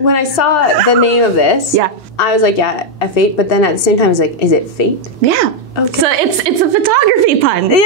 When I saw the name of this, Yeah. I was like, yeah, F8. But then at the same time, I was like, is it fate? Yeah. Okay. So it's it's a photography pun. Yeah,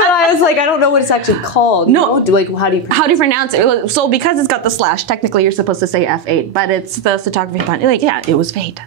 but I was like, I don't know what it's actually called. you No. know? Do- like how do you? How do you pronounce it? So because it's got the slash, technically you're supposed to say F8, but it's the photography pun. Like, yeah, it was fate.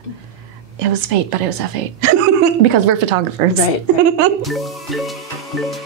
It was fate, but it was F8 because we're photographers. Right.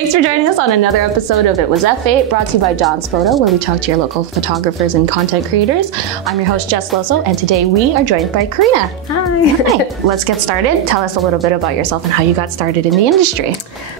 Thanks for joining us on another episode of It Was F8, brought to you by Don's Photo, where we talk to your local photographers and content creators. I'm your host, Jess Loso, and today we are joined by Karina. Hi. Hi. Let's get started. Tell us a little bit about yourself and how you got started in the industry.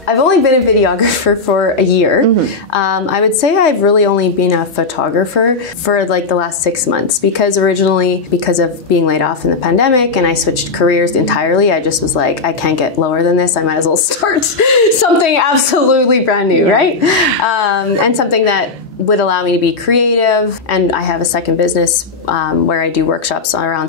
I've only been a videographer for a year. Mm-hmm. Um, I would say I've really only been a photographer for like the last six months because originally, because of being laid off in the pandemic and I switched careers entirely, I just was like, I can't get lower than this. I might as well start something absolutely brand new, right? Um, and something that would allow me to be creative. And I have a second business um, where I do workshops around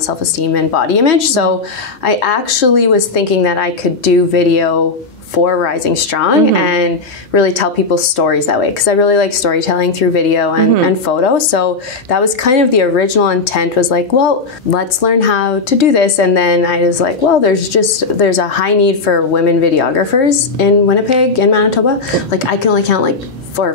self esteem and body image. So I actually was thinking that I could do video for Rising Strong and really tell people stories that way because I really like storytelling through video and, and photo. So that was kind of the original intent was like, well, let's learn how to do this. And then I was like, well, there's just there's a high need for women videographers in Winnipeg and Manitoba. Like I can only count like four or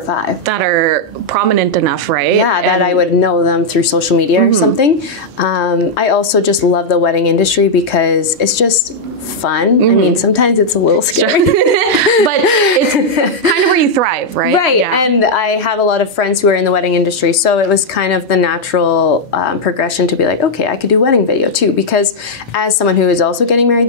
five. That are prominent enough, right? Yeah, that I would know them through social media or something. Um, I also just love the wedding industry because it's just fun. I mean, sometimes it's a little scary. but it's kind of where you thrive, right? Right, Yeah. and I have a lot of friends who are in the wedding industry, so it was kind of the natural um, progression to be like, okay, I could do wedding video too. Because as someone who is also getting married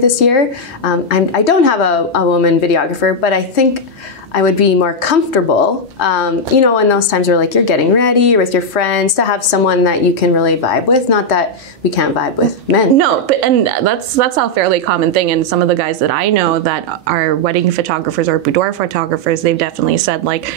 this year, um, I'm, I don't have a, a woman videographer, but I think I would be more comfortable, um, you know, in those times where like you're getting ready, with your friends, to have someone that you can really vibe with. Not that we can't vibe with men. No, but and that's that's a fairly common thing. And some of the guys that I know that are wedding photographers or boudoir photographers, they've definitely said like,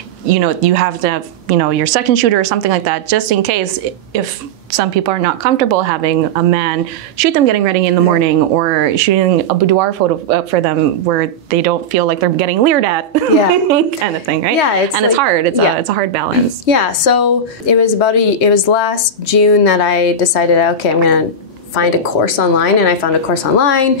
you know, you have to have you know your second shooter or something like that, just in case if some people are not comfortable having a man shoot them getting ready in the morning or shooting a boudoir photo uh, for them where they don't feel like they're getting leered at, Yeah. kind of thing, right? Yeah, it's and it's hard. It's yeah. a it's a hard balance. Yeah, so it was about a it was last June that I decided okay, I'm to find a course online and I found a course online.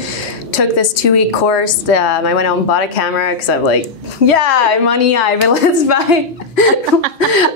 Took this 2-week course. Um, I went out and bought a camera cuz I'm like, yeah, money, EI, but let's buy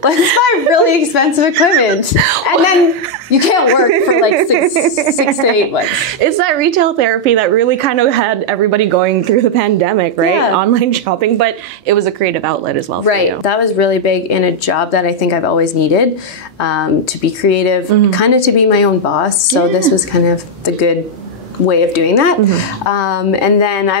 let's buy really expensive equipment. And then you can't work for like 6 6 to 8 months. It's that retail therapy that really kind of had everybody going through the pandemic, right? Yeah. Online shopping, but it was a creative outlet as well for Right. you. That was really big in a job that I think I've always needed um, to be creative, Mm-hmm. kind of to be my own boss. So this was kind of the good way of doing that. Mm-hmm. Um, and then I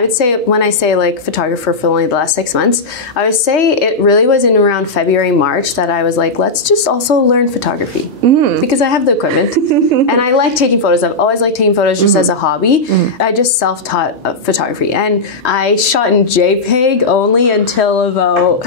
would say, when I say like photographer for only the last six months, I would say it really was in around February, March that I was like, let's just also learn photography Mm-hmm. because I have the equipment and I like taking photos. I've always liked taking photos just Mm-hmm. as a hobby. I just self taught uh, photography and I shot in JPEG only until about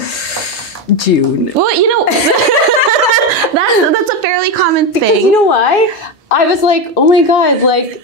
June. Well, you know, that's that's a fairly common Because thing. you know why? I was like, oh my god, like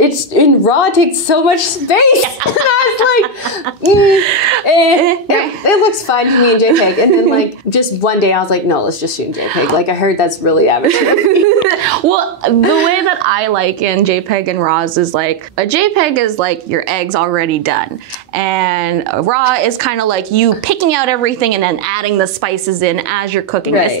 it's in raw it takes so much space. and I was like, mm, eh, it, it looks fine to me in JPEG. And then like just one day I was like, no, let's just shoot in JPEG. Like I heard that's really amateur. well, the way that I like in JPEG and RAWs is like a JPEG is like your eggs already done, and RAW is kind of like you picking out everything and then adding the spices in as you're cooking. Right. It's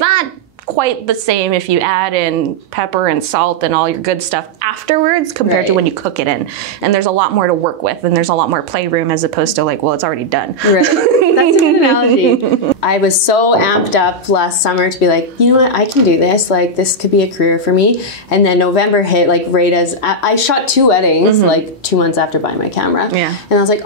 not quite the same if you add in pepper and salt and all your good stuff afterwards compared to when you cook it in. And there's a lot more to work with, and there's a lot more playroom as opposed to like, well, it's already done. Right. That's a good analogy. I was so amped up last summer to be like, you know what, I can do this. Like, this could be a career for me. And then November hit, like, right as I, I shot two weddings, like, two months after buying my camera. Yeah. And I was like,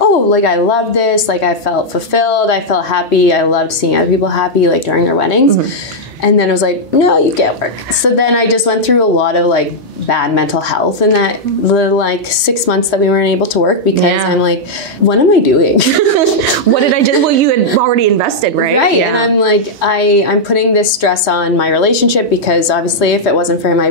oh, like, I love this. Like, I felt fulfilled. I felt happy. I loved seeing other people happy, like, during their weddings. Mm-hmm. And then it was like, no, you can't work. So then I just went through a lot of like bad mental health in that mm-hmm. the like six months that we weren't able to work because Yeah. I'm like, what am I doing? what did I just? Well, you had already invested, right? Right. And I'm like, I, I'm putting this stress on my relationship because obviously if it wasn't for him, I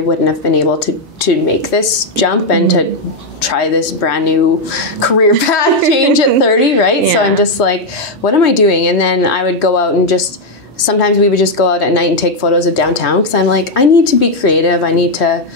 wouldn't have been able to, to make this jump and to mm-hmm. try this brand new career path change at 30, right? Yeah. So I'm just like, what am I doing? And then I would go out and just sometimes we would just go out at night and take photos of downtown because I'm like, I need to be creative. I need to,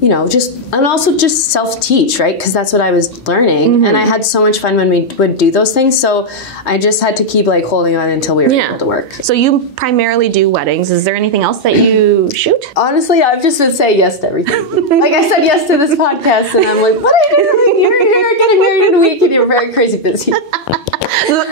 you know, just and also just self teach, right? Because that's what I was learning, Mm-hmm. and I had so much fun when we would do those things. So I just had to keep like holding on until we were Yeah. able to work. So you primarily do weddings. Is there anything else that you shoot? Honestly, I've just been saying yes to everything. like I said yes to this podcast, and I'm like, what are you doing? You're, you're getting married in a week, and you're very crazy busy.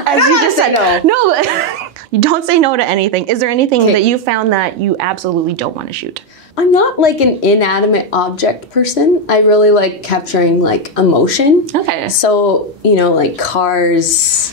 As you just said, no. no, you don't say no to anything. Is there anything Okay. that you found that you absolutely don't want to shoot? I'm not like an inanimate object person. I really like capturing like emotion. Okay. So you know, like cars.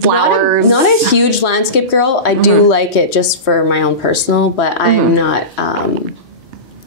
Flowers. Not a, not a huge landscape girl. I do mm-hmm. like it just for my own personal, but I'm mm-hmm. not. Um,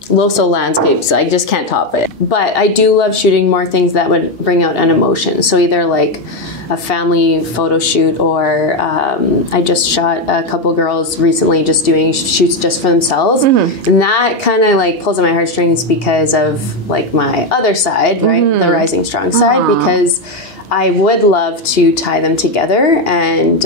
Loso landscapes, I just can't top it. But I do love shooting more things that would bring out an emotion. So either like a family photo shoot, or um, I just shot a couple girls recently just doing shoots just for themselves, and that kind of like pulls at my heartstrings because of like my other side, right, the rising strong side, because I would love to tie them together and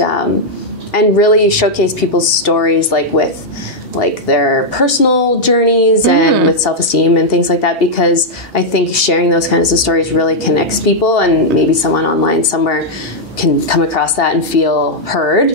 um, and really showcase people's stories, like with like their personal journeys and with self-esteem and things like that because i think sharing those kinds of stories really connects people and maybe someone online somewhere can come across that and feel heard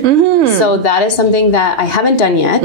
so that is something that i haven't done yet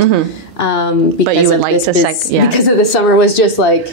um, because you would of like to sec- yeah. because of the summer was just like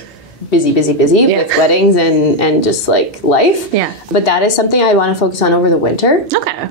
busy busy busy Yeah. with weddings and and just like life Yeah. but that is something i want to focus on over the winter Okay.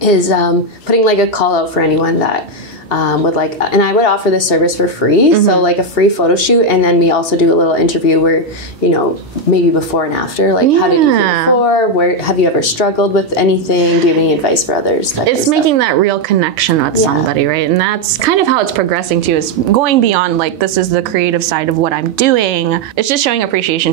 is um, putting like a call out for anyone that um, would like, and I would offer this service for free. Mm-hmm. So like a free photo shoot, and then we also do a little interview where you know maybe before and after, like how did you feel before? Where have you ever struggled with anything? Do you have any advice for others? It's of stuff. making that real connection with somebody, right? And that's kind of how it's progressing too, is going beyond like this is the creative side of what I'm doing. It's just showing appreciation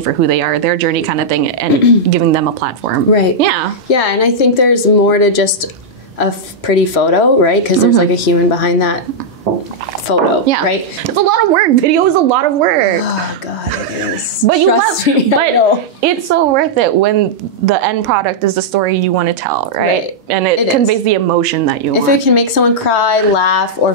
for who they are, their journey kind of thing, and giving them a platform. Right. Yeah. Yeah, and I think there's more to just a pretty photo, right? Because there's like a human behind that photo, Mm-hmm. Yeah. right? It's a lot of work. Video is a lot of work. Oh God, is. But you love, me, but it's so worth it when the end product is the story you want to tell, right? Right. And it, It is. conveys the emotion that you If want. If it can make someone cry, laugh, or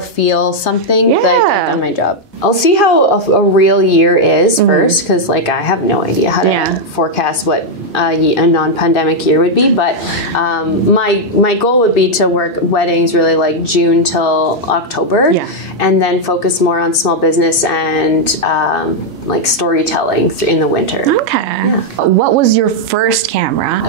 feel something, Yeah. I've done my job. I'll see how a, a real year is first, because like I have no idea how to Mm-hmm. Yeah. forecast what a, a non-pandemic year would be. But um, my my goal would be to work weddings really like June till October, Yeah. and then focus more on small business and um, like storytelling in the winter. okay. What was your first camera?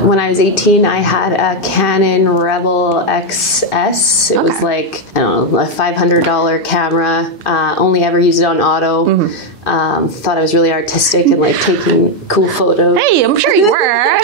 When I was 18, I had a Canon Rebel XS. It was like, I don't know, a $500 camera. Uh, only ever used it on auto. Mm-hmm. Um, thought I was really artistic and like taking cool photos. Hey, I'm sure you were.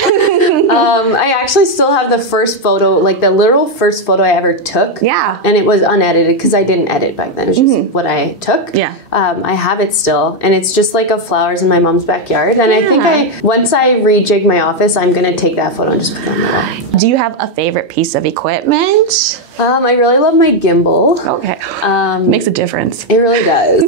Um, I actually still have the first photo, like the literal first photo I ever took. Yeah. And it was unedited because I didn't edit back then. It was just what I took. Mm-hmm. Yeah. Um, I have it still, and it's just like of flowers in my mom's backyard. And I think I once I rejig my office, I'm gonna take that photo and just put it on the wall. Do you have a favorite piece of equipment? Um, I really love my gimbal. Okay. Um, Makes a difference. it really does.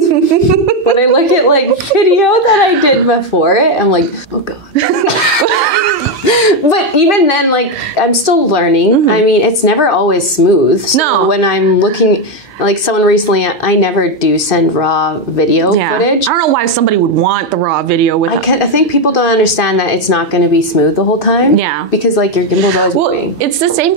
when I look at like video that I did before it, I'm like, oh god. but even then, like I'm still learning. I mean, it's never always smooth. So Mm-hmm. No. When I'm looking, like someone recently, I never do send raw video Yeah. footage. I don't know why somebody would want the raw video with I, ca- I think people don't understand that it's not going to be smooth the whole time. Yeah. Because like your gimbal's always Well, moving. it's the same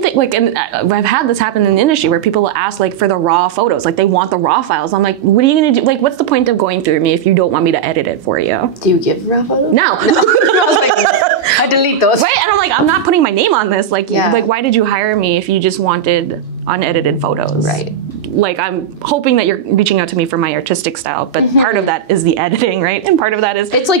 thing. Like, and uh, I've had this happen in the industry where people will ask like for the raw photos, like they want the raw files. I'm like, what are you gonna do? Like, what's the point of going through me if you don't want me to edit it for you? Do you give raw photos? No. I I delete those. Right? And I'm like, I'm not putting my name on this. Like, Yeah. like, why did you hire me if you just wanted unedited photos? Right. Like, I'm hoping that you're reaching out to me for my artistic style, but Mm-hmm. part of that is the editing, right? And part of that is, It's like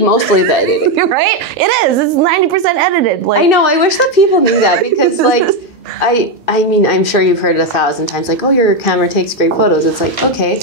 mostly the editing. right? It is. It's 90% edited. Like, I know. I wish that people knew that because, like, I I mean, I'm sure you've heard it a thousand times. Like, oh, your camera takes great photos. It's like, okay,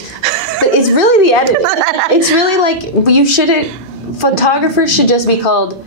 but it's really the editing. It's really like you shouldn't. Photographers should just be called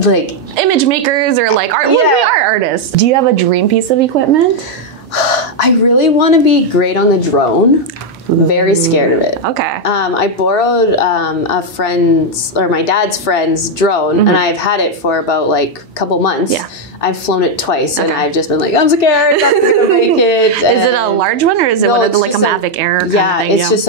like image makers or like art. Well, we are artists. Do you have a dream piece of equipment? I really want to be great on the drone. Very scared of it. Okay. Um, I borrowed um, a friend's or my dad's friend's drone, and I've had it for about like a couple months. Mm-hmm. Yeah. I've flown it twice, and I've just been like, I'm scared. I'm not gonna make it. Is it a large one or is it No, one of the, like a Mavic Air? Kind yeah, of thing? it's just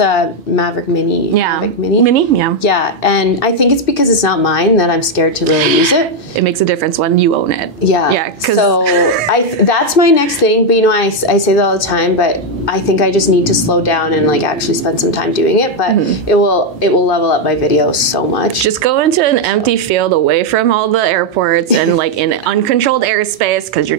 a Maverick Mini. yeah. Mavic Mini. Mini, yeah. Yeah, and I think it's because it's not mine that I'm scared to really use it. It makes a difference when you own it. Yeah. Yeah. So I that's my next thing. But you know, I, I say that all the time. But I think I just need to slow down and like actually spend some time doing it. But it will it will level up my video so much. Mm-hmm. just go into an empty field away from all the airports and like in uncontrolled airspace because you're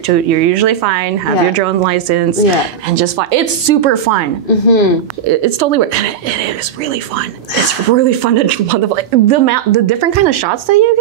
too, you're usually fine. Have Yeah. your drone license Yeah. and just fly. It's super fun. Mm-hmm. It's totally. And it, it is really fun. It's really fun to like the amount, the different kind of shots that you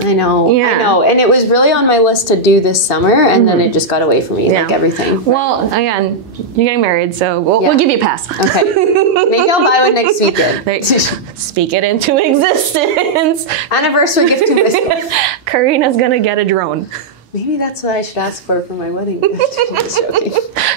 get. I know. Yeah. I know. And it was really on my list to do this summer, and then it just got away from me, like Mm-hmm. Yeah. everything. Well, again, you're getting married, so we'll, Yeah. we'll give you a pass. Okay. Maybe I'll buy one next weekend. Speak it into existence. Anniversary gift to myself. Karina's gonna get a drone. Maybe that's what I should ask for for my wedding gift.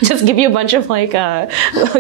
Just give you a bunch of like uh,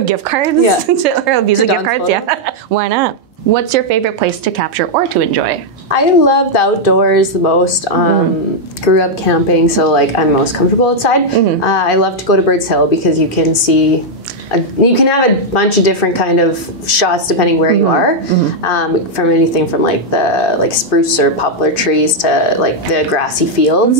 gift cards Yeah. to, or Visa gift cards. photo. Yeah, why not? What's your favorite place to capture or to enjoy? I love the outdoors the most. Um, Grew up camping, so like I'm most comfortable outside. Uh, I love to go to Birds Hill because you can see. A, you can have a bunch of different kind of shots depending where you mm-hmm. are, mm-hmm. um, from anything from like the like spruce or poplar trees to like the grassy fields.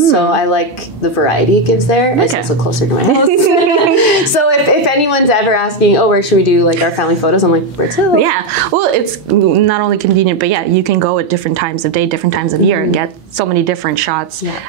Mm-hmm. So I like the variety it gives there. and It's also closer to my house. so if, if anyone's ever asking, oh, where should we do like our family photos? I'm like Birds Hill. Yeah, well, it's not only convenient, but yeah, you can go at different times of day, different times of year, and get so many different shots. Yeah.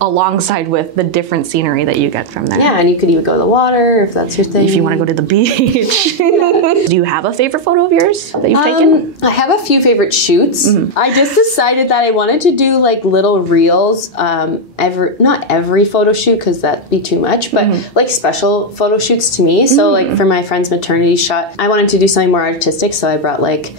Alongside with the different scenery that you get from there. Yeah, and you could even go to the water if that's your thing. If you want to go to the beach. Do you have a favorite photo of yours that you've taken? Um, I have a few favorite shoots. Mm-hmm. I just decided that I wanted to do like little reels, um, every not every photo shoot because that'd be too much, but Mm-hmm. like special photo shoots to me. So like for my friend's maternity shot, I wanted to do something more artistic, so I brought like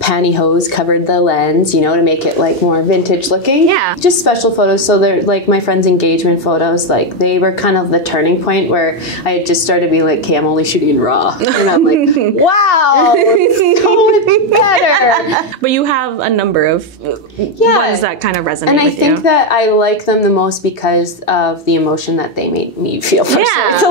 pantyhose covered the lens, you know, to make it like more vintage looking. Yeah. Just special photos. So they're like my friend's engagement photos, like they were kind of the turning point where I had just started being like, okay, I'm only shooting raw. And I'm like, wow, so much better. But you have a number of uh, ones that kind of resonate And I with think you. that I like them the most because of the emotion that they made me feel. personally. Yeah. It's a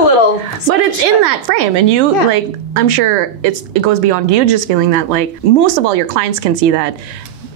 little. but it's in that frame, and you Yeah. like. I'm sure it's it goes beyond you just feeling that. Like most of all, your clients can see that,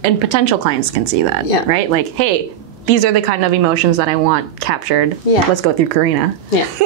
and potential clients can see that. Yeah. Right. Like, hey, these are the kind of emotions that I want captured. Yeah. Let's go through Karina. Yeah.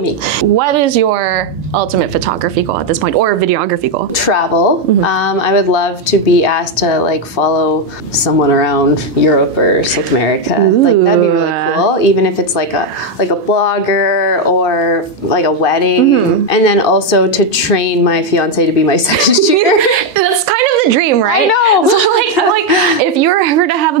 me. What is your ultimate photography goal at this point, or videography goal? travel. Mm-hmm. Um, I would love to be asked to like follow someone around Europe or South America. Like that'd be really cool. Even if it's like a like a blogger or like a wedding, Mm-hmm. and then also to train my fiance to be my second shooter. That's kind the dream, right? I know. So like, like if you were ever to have a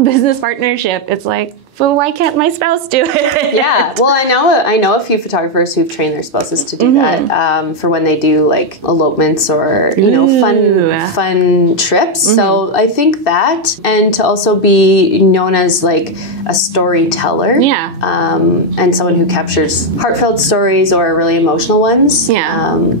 business partnership, it's like, well, why can't my spouse do it? yeah. Well, I know I know a few photographers who've trained their spouses to do that um, for when they do like elopements or you know Ooh. fun fun trips. So I think that, and to also be known as like a storyteller. Yeah. Um, and someone who captures heartfelt stories or really emotional ones. Yeah. Um,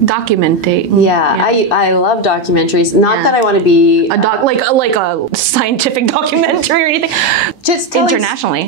Documenting. yeah, I, I love documentaries. Not Yeah. that I want to be A doc, like a, like a scientific documentary or anything. just telling-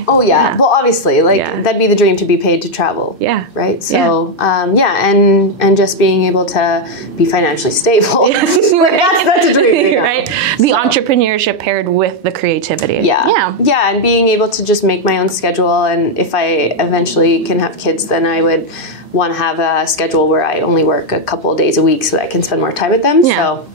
Oh yeah. Yeah. Well, obviously, like Yeah. that'd be the dream to be paid to travel. Yeah. Right. So um, yeah, and and just being able to be financially stable. Like, that's that's a dream. yeah. right? The entrepreneurship paired with the creativity. Yeah. Yeah. Yeah, and being able to just make my own schedule, and if I eventually can have kids, then I would want to have a schedule where I only work a couple of days a week so that I can spend more time with them. Yeah. So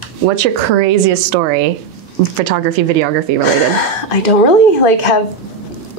What's your craziest story, photography, videography related? I don't really like have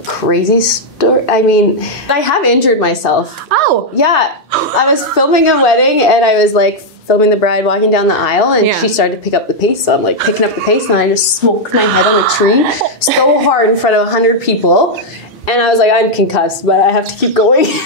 crazy story. I mean, I have injured myself. Oh, Yeah, I was filming a wedding and I was like filming the bride walking down the aisle and Yeah. she started to pick up the pace. So I'm like picking up the pace and I just smoked my head on a tree so hard in front of 100 people. And I was like, I'm concussed, but I have to keep going.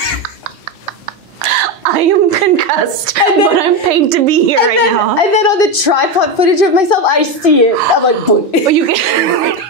I am concussed, but I'm paid to be here right and, now. and then on the tripod footage of myself, I see it. I'm like, boom. But you can.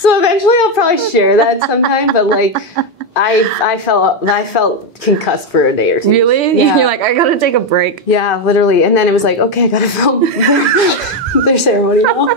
so eventually I'll probably share that sometime, but like I I felt I felt concussed for a day or two. Really? Yeah. You're like, I gotta take a break. Yeah, literally. And then it was like, okay, I gotta film their, their ceremony now.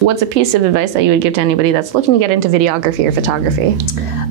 What's a piece of advice that you would give to anybody that's looking to get into videography or photography?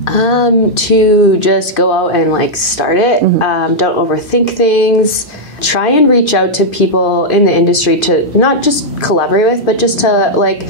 Um, to just go out and like start it. Um, don't overthink things. Try and reach out to people in the industry to not just collaborate with, but just to like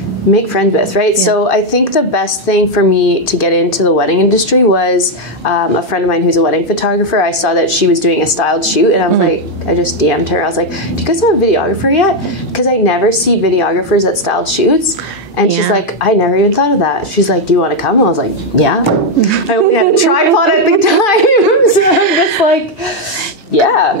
make friends with, right? So I think the best thing for me to get into the wedding industry was um, a friend of mine who's a wedding photographer. I saw that she was doing a styled shoot, and I was like, I just DM'd her. I was like, Do you guys have a videographer yet? Because I never see videographers at styled shoots. And she's like, I never even thought of that. She's like, Do you want to come? I was like, Yeah. I only had a tripod at the time. So I'm just like, yeah.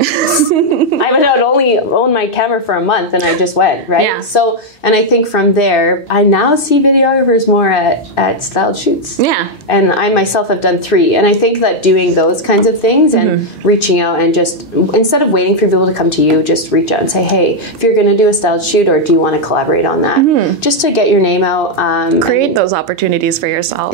I would have only owned my camera for a month and I just went, right? Yeah. So, and I think from there, I now see videographers more at, at styled shoots. Yeah. And I myself have done three. And I think that doing those kinds of things and Mm-hmm. reaching out and just, instead of waiting for people to come to you, just reach out and say, hey, if you're going to do a styled shoot or do you want to collaborate on that? Just to get your name out. Um, Mm-hmm. Create those opportunities for yourself.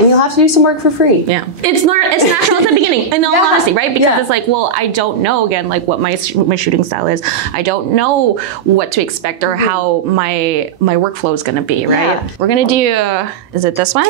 and you'll have to do some work for free. Yeah, it's not. It's natural at the beginning, in all Yeah. honesty, right? Because Yeah. it's like, well, I don't know again, like what my my shooting style is. I don't know what to expect or how my my workflow is going to be, right? Yeah. We're gonna do. Is it this one?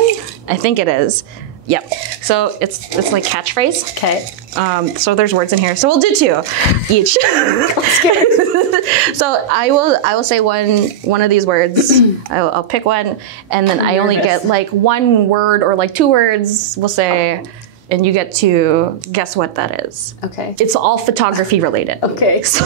I think it is. Yep. So it's it's like catchphrase. Okay. Um, so there's words in here. So we'll do two each. so I will I will say one one of these words. I'll, I'll pick one, and then I only nervous. get like one word or like two words. We'll say, and you get to guess what that is. Okay. It's all photography related. Okay. So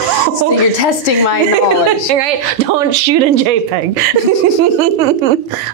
you're testing my knowledge. right? Don't shoot in JPEG.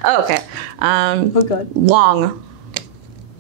okay. Um, Oh, God. long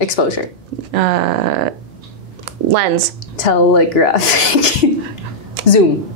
Exposure. lens. Telegraphic. Zoom.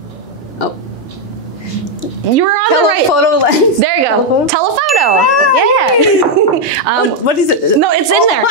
Oh. You were on the right. Telephoto lens. There you go. Telephoto. Yeah. um, What is it? no, it's in there.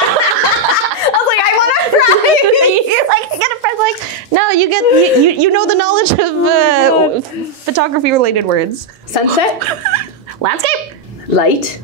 I was like, I want to prize. You're like, I get a prize. Like, no, you get you, you, know the knowledge of oh uh, photography related words. Sunset. Landscape. Light.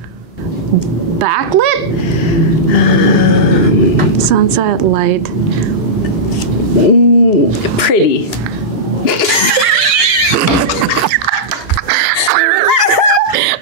Backlit. Um, sunset light. Mm, pretty.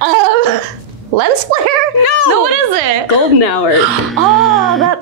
Um, lens flare? No. No, what is it? Golden hour. Oh.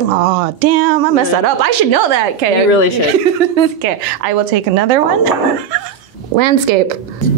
Oh, damn! I messed that up. I should know that. Okay. You really should. okay, I will take another one. Landscape.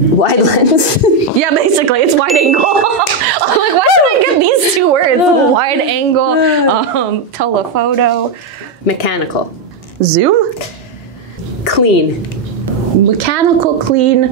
Wide lens. Yeah, basically, it's wide angle. I'm like, why did I get these two words? Wide angle, um, telephoto, Mechanical. zoom, Clean. mechanical, clean,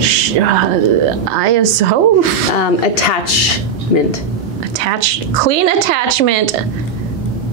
sh- uh, ISO, Um, attachment. attached, clean attachment.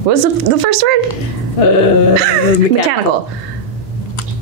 What was the, the first word? Mechanical.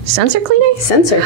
Sensor cleaning? Sensor.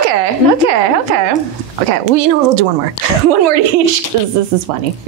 Okay, okay, okay. Okay, well, you know what? We'll do one more. one more to each because this is funny.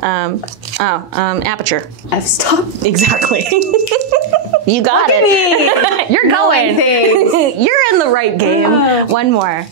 um, oh, um, aperture. F-stop. Exactly. you got Look it. You're going. You're in the right game. One more.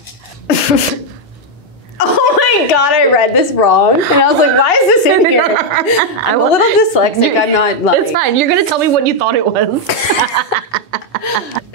Oh my god, I read this wrong. And I was like, why is this in here? I'm a little dyslexic. I'm not lying. It's fine. You're gonna tell me what you thought it was.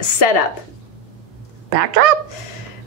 Setup. Backdrop,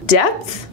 Depth.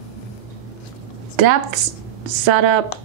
depth, setup.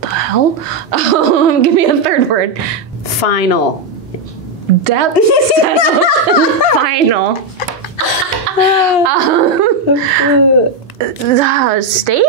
The hell? Um, give me a third word. Final. Depth, setup, final. Um, the stage?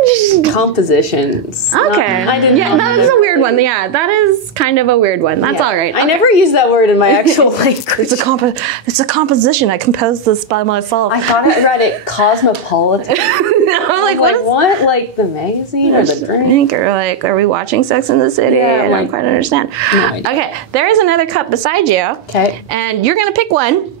Compositions. Okay. No, I didn't yeah, know that is a weird one. Yeah, that is kind of a weird one. That's Yeah. all right. I never use that word in my actual language. It's a comp- It's a composition. I composed this by myself. I thought I read it cosmopolitan. I'm like, what like what? Like the magazine or the drink? or like, are we watching Sex in the City? Yeah, I don't quite understand. idea. okay, there is another cup beside you. Okay. And you're gonna pick one,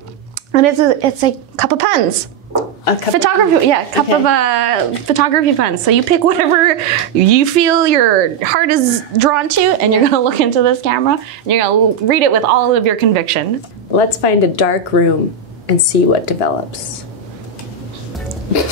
and it's a it's a cup of pens. A cup of- Photography, yeah, cup Okay. of uh, photography fun So you pick whatever you feel your heart is drawn to, and you're gonna look into this camera, and you're gonna read it with all of your conviction. Let's find a dark room and see what develops.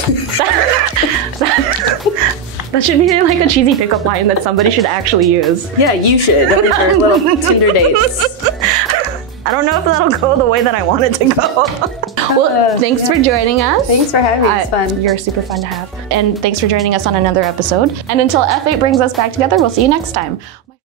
That should be like a cheesy pickup line that somebody should actually use. Yeah, you should. little Tinder dates. I don't know if that'll go the way that I want it to go. well, thanks for joining us. Thanks for having me. It's Uh, fun. You're super fun to have. And thanks for joining us on another episode. And until F8 brings us back together, we'll see you next time.